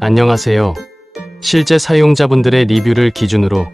안녕하세요. 실제 사용자분들의 리뷰를 기준으로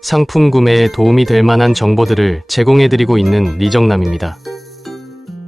상품 구매에 도움이 될 만한 정보들을 제공해드리고 있는 리정남입니다.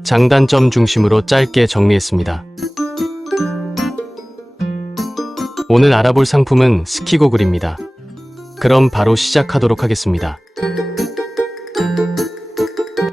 장단점 중심으로 짧게 정리했습니다. 오늘 알아볼 상품은 스키고글입니다. 그럼 바로 시작하도록 하겠습니다.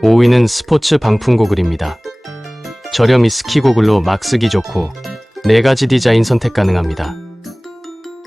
5위는 스포츠 방풍 고글입니다. 저렴이 스키 고글로 막 쓰기 좋고 4가지 디자인 선택 가능합니다.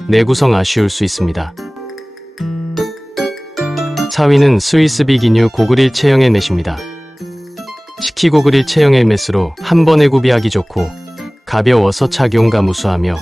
내구성 아쉬울 수 있습니다. 4위는 스위스 비기뉴 고글 체형 헬멧입니다. 스키 고글 일체형 헬멧으로 한 번에 구비하기 좋고 가벼워서 착용감 우수하며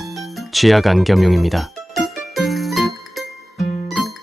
쥐약 안겸용입니다.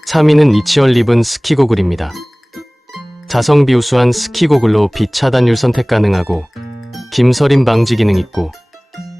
3위는 이치얼 립은 스키 고글입니다. 자성비 우수한 스키 고글로 빛 차단율 선택 가능하고 김서림 방지 기능 있고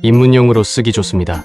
입문용으로 쓰기 좋습니다.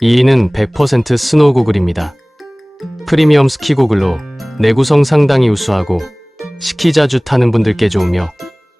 2위는 100% 스노우 고글입니다. 프리미엄 스키 고글로 내구성 상당히 우수하고 스키 자주 타는 분들께 좋으며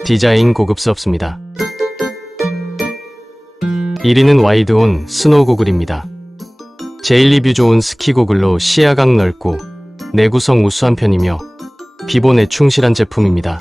디자인 고급스럽습니다. 1위는 와이드온 스노우 고글입니다. 제일 리뷰 좋은 스키 고글로 시야각 넓고 내구성 우수한 편이며 기본에 충실한 제품입니다.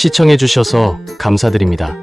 시청해주셔서 감사드립니다.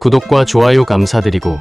구독과 좋아요 감사드리고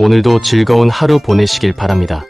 오늘도 즐거운 하루 보내시길 바랍니다.